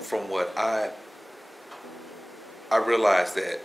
From what I I realized that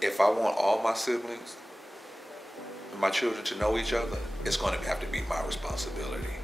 if I want all my siblings, and my children to know each other, it's going to have to be my responsibility.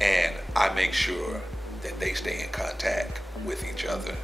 And I make sure that they stay in contact with each other.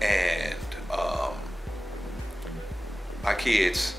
And um, my kids,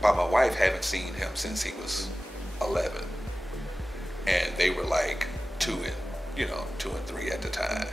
by my wife, haven't seen him since he was 11. And they were like two and, you know, two and three at the time.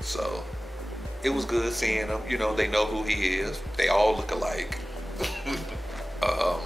So it was good seeing them. You know, they know who he is. They all look alike. um,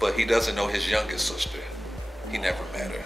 but he doesn't know his youngest sister. He never met her.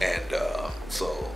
And uh, so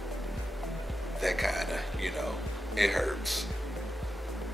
that kind of, you know, it hurts.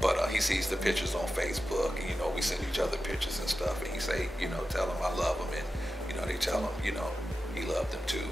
But uh, he sees the pictures on Facebook, and you know, we send each other pictures and stuff. And he say, you know, tell him I love him, and you know, they tell him, you know, he loved them too.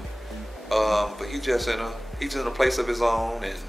Um, but he just in a he's in a place of his own, and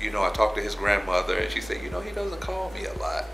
you know, I talked to his grandmother, and she said, you know, he doesn't call me a lot.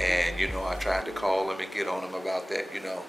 And you know, I tried to call him and get on him about that. You know,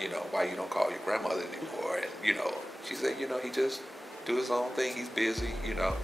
you know, why you don't call your grandmother anymore? And you know, she said, you know, he just do his own thing. He's busy. You know,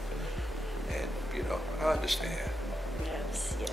and you know, I understand. Yes.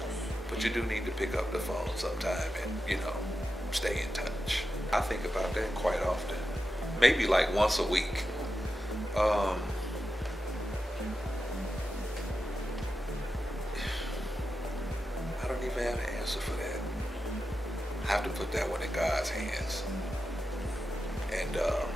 But you do need to pick up the phone sometime and, you know, stay in touch. I think about that quite often. Maybe like once a week. Um, I don't even have an answer for that. I have to put that one in God's hands. And um,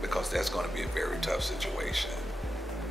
because that's going to be a very tough situation.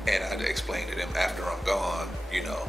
And I explained to them after I'm gone, you know,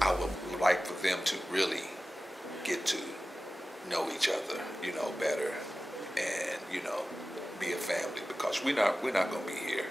I like for them to really get to know each other, you know, better, and you know, be a family because we're not we're not gonna be here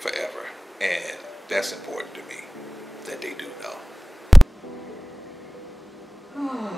forever, and that's important to me that they do know.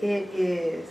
It is.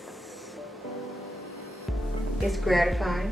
It's gratifying.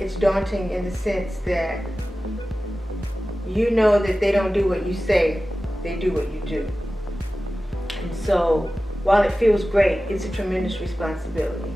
It's daunting in the sense that you know that they don't do what you say, they do what you do. And so, while it feels great, it's a tremendous responsibility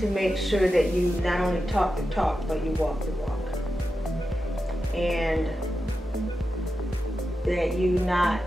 to make sure that you not only talk the talk, but you walk the walk. And that you not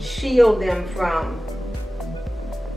shield them from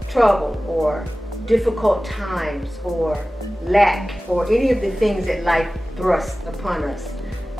trouble or difficult times or lack or any of the things that life thrusts upon us.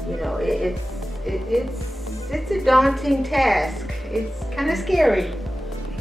You know, it, it's it, it's it's a daunting task. It's kind of scary.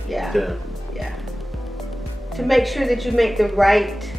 Yeah. Yeah. Yeah. To make sure that you make the right,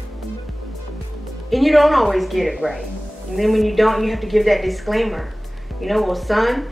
and you don't always get it right. And then when you don't, you have to give that disclaimer. You know, well, son,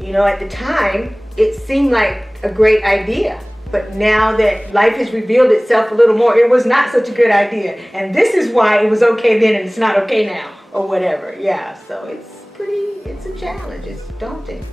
you know, at the time, it seemed like a great idea. But now that life has revealed itself a little more, it was not such a good idea. And this is why it was okay then and it's not okay now, or whatever. Yeah, so it's pretty, it's a challenge. It's daunting.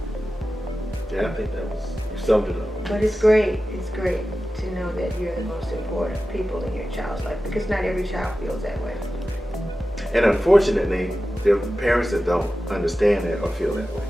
Yeah, I think that was, you summed it up. But it's great. It's great to know that you're the most important people in your child's life because not every child feels that way. And unfortunately, there are parents that don't understand that or feel that way.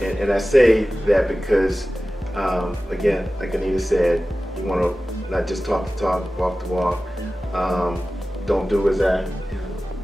And, and I say that because, um, again, like Anita said, you want to not just talk the talk, walk the walk. Um, don't do as I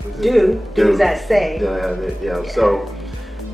was it? Do, do as I say. Yeah, yeah. So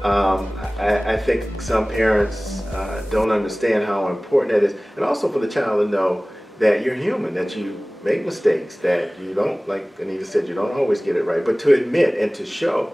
um, I, I think some parents uh, don't understand how important that is, and also for the child to know that you're human, that you make mistakes, that you don't, like Anita said, you don't always get it right, but to admit and to show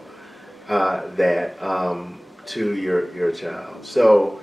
uh, that um, to your your child. So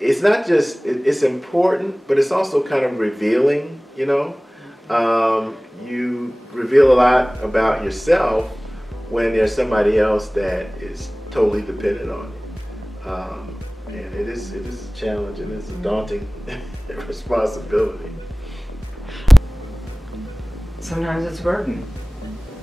it's not just it, it's important, but it's also kind of revealing. You know, um, you reveal a lot about yourself when there's somebody else that is totally dependent on you. Um, and it is it is a challenge and it's a daunting responsibility. Sometimes it's a burden,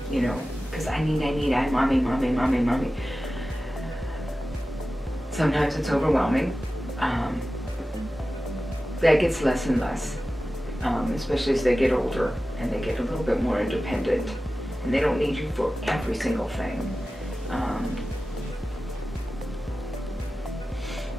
you know, because I need, I need, I mommy, mommy, mommy, mommy. Sometimes it's overwhelming. Um, that gets less and less, um, especially as they get older and they get a little bit more independent and they don't need you for every single thing. Um,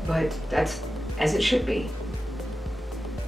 but that's as it should be.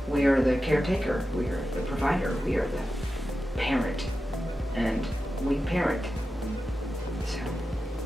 We are the caretaker, we are the provider, we are the parent, and we parent. So,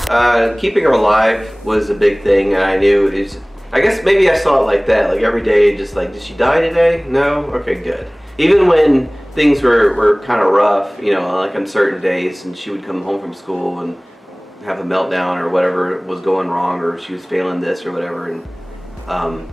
Uh, keeping her alive was a big thing. I knew is. I guess maybe I saw it like that. Like every day, just like, did she die today? No. Okay, good. Even when things were, were kind of rough, you know, like on certain days, and she would come home from school and have a meltdown or whatever was going wrong, or she was failing this or whatever, and um,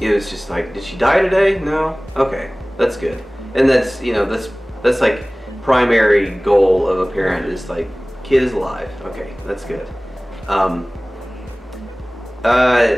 it was just like, did she die today? No. Okay, that's good. And that's you know that's that's like primary goal of a parent is like kid is alive. Okay, that's good. Um, uh,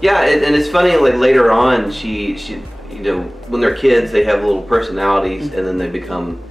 yeah, and, and it's funny. Like later on, she she you know when they're kids, they have little personalities, and then they become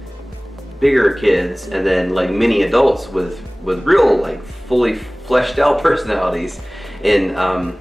bigger kids, and then like mini adults with with real like fully fleshed out personalities. And um,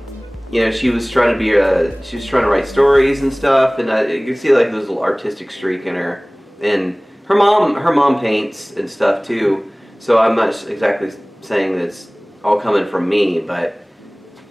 you know, she was trying to be a she was trying to write stories and stuff, and I, you can see like this little artistic streak in her. And her mom her mom paints and stuff too. So I'm not exactly saying that it's all coming from me, but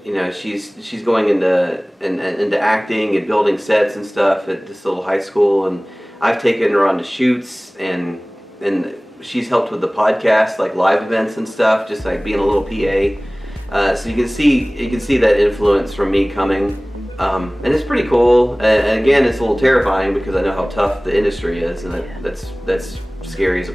you know she's she's going into and into acting and building sets and stuff at this little high school and I've taken her on to shoots and and she's helped with the podcast like live events and stuff just like being a little PA uh, so you can see you can see that influence from me coming um, and it's pretty cool and, and, again it's a little terrifying because I know how tough the industry is and that, that's that's scary as a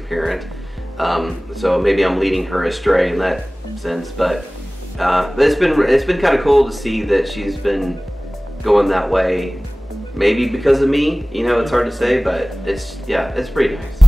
parent um, so maybe I'm leading her astray in that sense but uh, but it's been it's been kind of cool to see that she's been going that way. Maybe because of me, you know, it's hard to say, but it's yeah, it's pretty nice.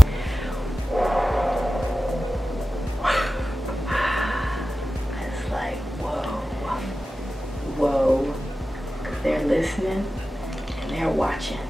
Watching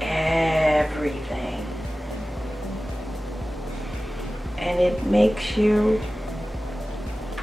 everything, and it makes you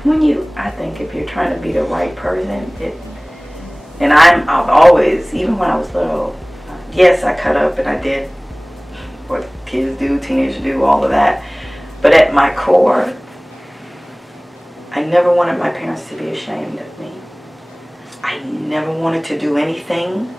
when you i think if you're trying to be the right person it and i'm i've always even when i was little yes i cut up and i did what kids do teenagers do all of that. But at my core i never wanted my parents to be ashamed of me. I never wanted to do anything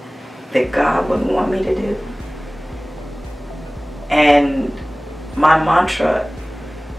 that god wouldn't want me to do and my mantra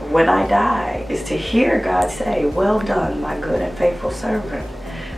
when I die is to hear God say, Well done, my good and faithful servant.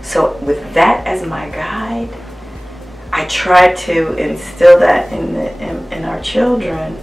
So, with that as my guide, I try to instill that in, the, in, in our children,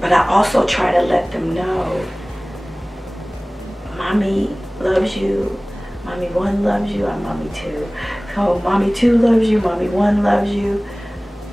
but I also try to let them know Mommy loves you, Mommy one loves you, I'm Mommy two. So, Mommy two loves you, Mommy one loves you.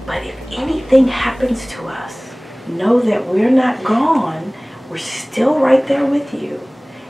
But if anything happens to us, know that we're not gone we're still right there with you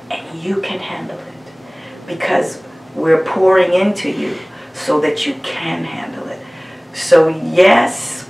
and you can handle it because we're pouring into you so that you can handle it. So, yes,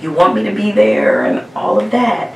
you want me to be there and all of that,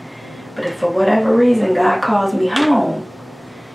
but if for whatever reason God calls me home,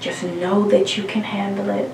just know that you can handle it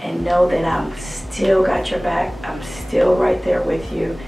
and know that I'm still got your back. I'm still right there with you.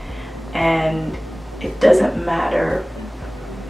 And it doesn't matter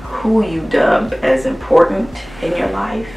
who you dub as important in your life,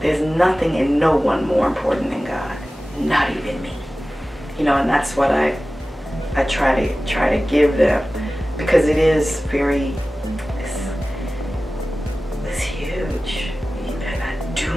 there's nothing and no one more important than God. Not even me. You know, and that's what I I try to try to give them because it is very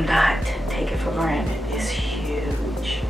not take it for granted. It's huge.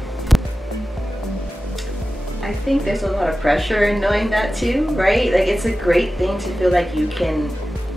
I think there's a lot of pressure in knowing that too, right? Like it's a great thing to feel like you can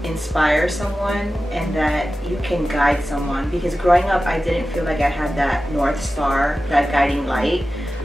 inspire someone and that you can guide someone because growing up I didn't feel like I had that north star, that guiding light.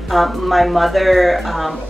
Um, my mother um,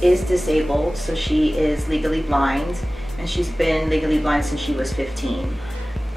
is disabled, so she is legally blind and she's been legally blind since she was 15.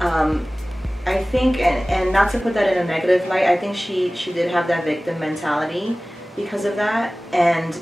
Um, I think, and, and not to put that in a negative light, I think she, she did have that victim mentality because of that. And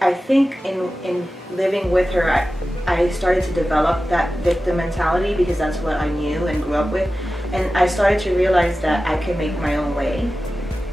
I think in, in living with her, I, I started to develop that victim mentality because that's what I knew and grew up with. And I started to realize that I can make my own way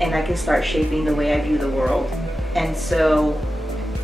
and I can start shaping the way I view the world. And so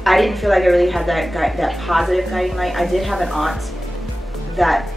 I didn't feel like I really had that that positive guiding light. I did have an aunt that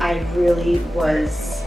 I really was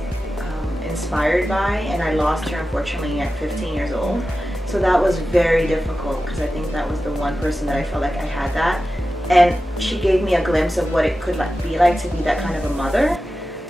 inspired by, and I lost her unfortunately at 15 years old. So that was very difficult because I think that was the one person that I felt like I had that. And she gave me a glimpse of what it could like, be like to be that kind of a mother.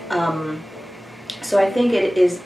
Um, so I think it is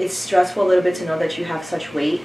it's stressful a little bit to know that you have such weight,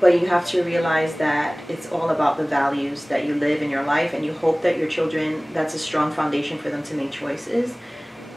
but you have to realize that it's all about the values that you live in your life, and you hope that your children that's a strong foundation for them to make choices.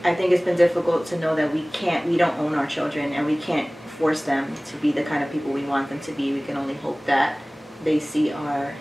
I think it's been difficult to know that we can't, we don't own our children, and we can't force them to be the kind of people we want them to be. We can only hope that they see our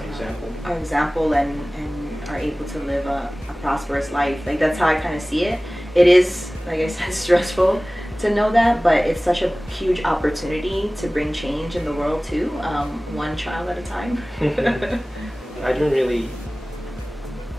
Example. our example and, and are able to live a, a prosperous life. Like that's how I kind of see it. It is, like I said, stressful to know that, but it's such a huge opportunity to bring change in the world too, um, one child at a time. I didn't really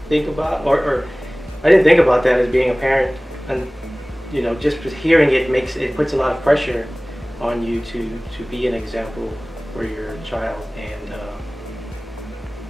think about, or, or I didn't think about that as being a parent, and you know, just hearing it makes it puts a lot of pressure on you to to be an example for your child, and uh,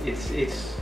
it's it's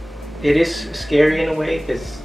it is scary in a way because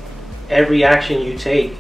every action you take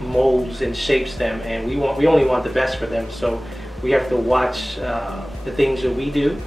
molds and shapes them, and we want we only want the best for them, so we have to watch uh, the things that we do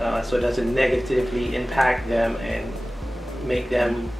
uh, so it doesn't negatively impact them and make them,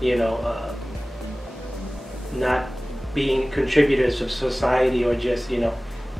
you know, uh, not being contributors of society or just, you know,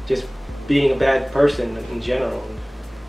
just being a bad person in general.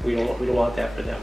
We don't, we don't want that for them.